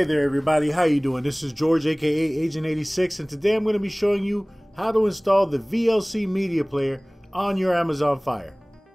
Hey there everybody, how you doing? This is George aka Agent 86 and today I'm going to be showing you how to install the VLC media player on your Amazon Fire.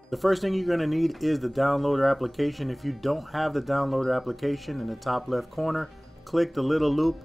The first thing you're going to need is the downloader application. If you don't have the downloader application in the top left corner, click the little loop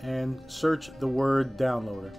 and search the word downloader.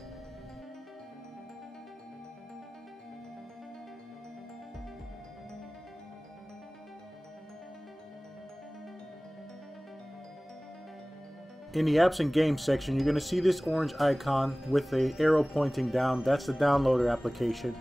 In the apps and games section, you're going to see this orange icon with the arrow pointing down. That's the downloader application.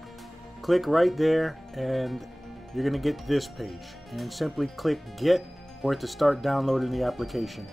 Click right there and you're going to get this page. And simply click get for it to start downloading the application.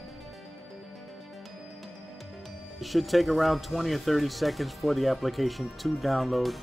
It should take around 20 or 30 seconds for the application to download.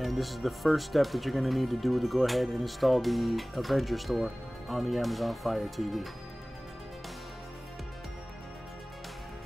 And this is the first step that you're going to need to do to go ahead and install the Avenger Store on the Amazon Fire TV.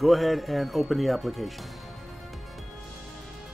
Go ahead and open the application.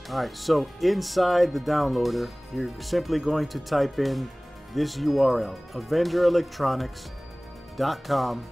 Alright, so inside the downloader, you're simply going to type in this URL, avengerelectronics.com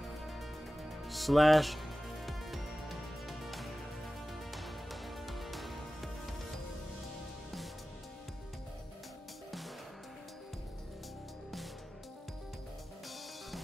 slash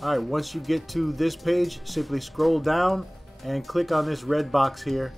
Alright, once you get to this page, simply scroll down and click on this red box here.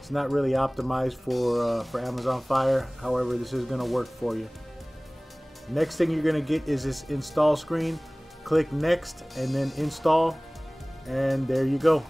It's not really optimized for, uh, for Amazon Fire. However, this is going to work for you. Next thing you're going to get is this install screen. Click next and then install. And there you go.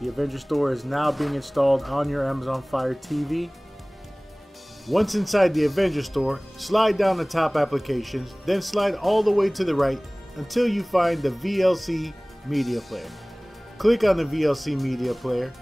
The Avenger Store is now being installed on your Amazon Fire TV. Once inside the Avenger Store, slide down the top applications, then slide all the way to the right until you find the VLC media player. Click on the VLC media player.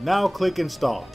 Now click install.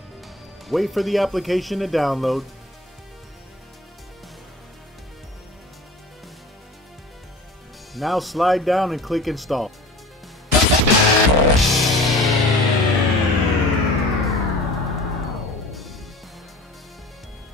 Wait for the application to download. Now slide down and click install.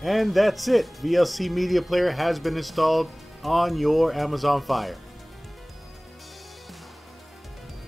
And that's it. VLC Media Player has been installed on your Amazon Fire.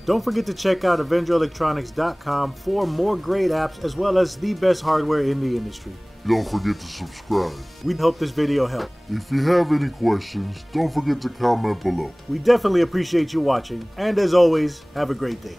Don't forget to check out AvengerElectronics.com for more great apps as well as the best hardware in the industry. Don't forget to subscribe. We hope this video helped. If you have any questions, don't forget to comment below. We definitely appreciate you watching, and as always, have a great day.